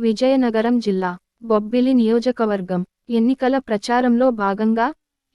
విజయనగరం జిల్లా బొబ్బిలి నియోజకవర్గం ఎన్నికల ప్రచారంలో భాగంగా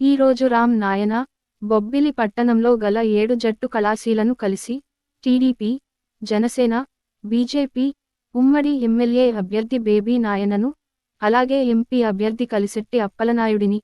ఈరోజు రామ్ నాయన బొబ్బిలి పట్టణంలో గల ఏడు జట్టు కళాశీలను కలిసి టీడీపీ జనసేన బీజేపీ ఉమ్మడి ఎమ్మెల్యే అభ్యర్థి బేబీ నాయనను అలాగే ఎంపీ అభ్యర్థి కలిసెట్టి అప్పలనాయుడిని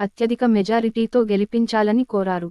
అత్యధిక మెజారిటీతో గెలిపించాలని కోరారు.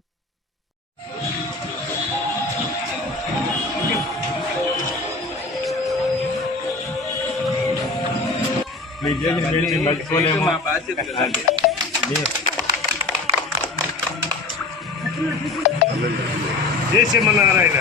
जय श्रीमनारायण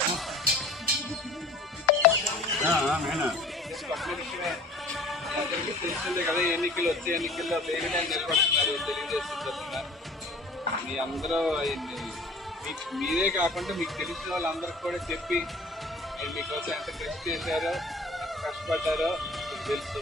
Thank you. అందరికీ తెలిసిందే కదా ఎన్నికలు వచ్చే ఎన్నికల్లో వేగంగా నిలబడుతున్నారు తెలుగుదేశం తరఫున మీ అందరూ ఆయన్ని మీకు మీరే కాకుండా మీకు తెలిసిన వాళ్ళందరికీ కూడా చెప్పి ఆయన మీకోసం ఎంత కృషి చేశారో ఎంత కష్టపడ్డారో మీకు తెలుసు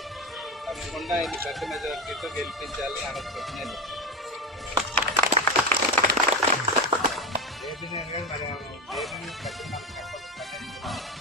తప్పకుండా ఆయన పెద్ద మెజారిటీతో గెలిపించాలి అనుకుంటున్నాను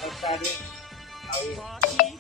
ఒకసారి అవి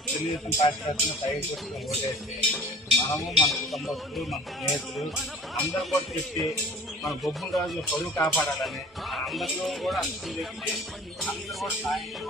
తెలుగుదేశం పార్టీ తరఫున సైడ్ ఓటేస్తే మనము మన కుటుంబస్తులు మన స్నేహితులు అందరూ కూడా తెచ్చి మన బొబ్బుల రాజు పరువు కాపాడాలని అందరిలో కూడా అర్థం చెప్పి అందరూ కూడా సాయం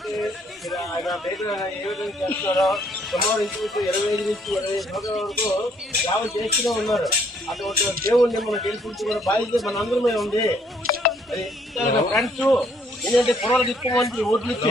ఏ విధంగా చేస్తున్నారో సుమారు ఇంచుమించు ఇరవై ఐదు నుంచి ఇరవై సంవత్సరాల వరకు సేవ చేస్తూనే ఉన్నారు అటువంటి దేవుణ్ణి మనం గెలిపించుకునే బాధ్యత మన అందరి మీద ఉంది అది ఫ్రెండ్స్ ఏంటంటే పొలాలు ఎక్కువ మంది ఓట్లు ఇచ్చి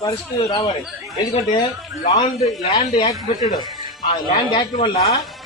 పరిస్థితి రావాలి ఎందుకంటే ల్యాండ్ ల్యాండ్ యాక్ట్ పెట్టాడు. ఆ ల్యాండ్ యాక్ట్ వల్ల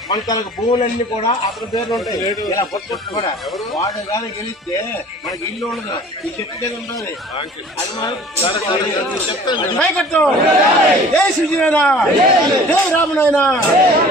మన తనకు భూములన్నీ కూడా అతని పేర్లు ఉంటాయి. ఇలా పొట్టుకొట్టు కూడా. వాడు కానీ గెలిస్తే మనకి ఇల్లు ఉండదు. ఈ చెట్టు దగ్గర ఉంటుంది జై శ్రీజీనైనా జై రామునైనా!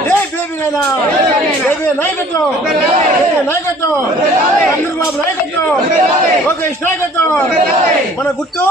జై బేబీనైనా! బేబీ నాయకత్వం! నాయకత్వం! చంద్రబాబు నాయకత్వం! లోకేష్ నాయకత్వం! మన గుర్తు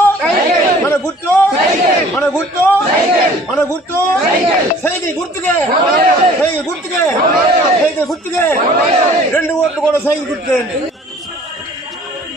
మన గుర్తు మన గుర్తు మన గుర్తు సైకి గుర్తుకే! సైకి గుర్తుకే? రెండు ఓట్లు కూడా సైకి గుర్తుకే అండి.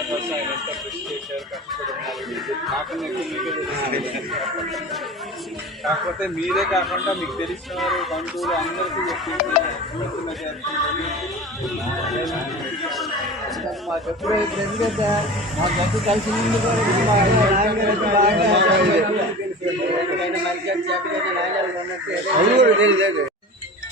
ఆయన ఎంత కృషి చేశారు కష్టపడుతున్నారు కాకుండా మీకే తెలుసు. కాకపోతే మీరే కాకుండా మీకు తెలిసిన వారు బంధువులు అందరికీ ఎప్పుడు ఇప్పుడు ఎందుకంటే మాకు ఎప్పుడు కలిసి ముందు కూడా మా నాయన బాగా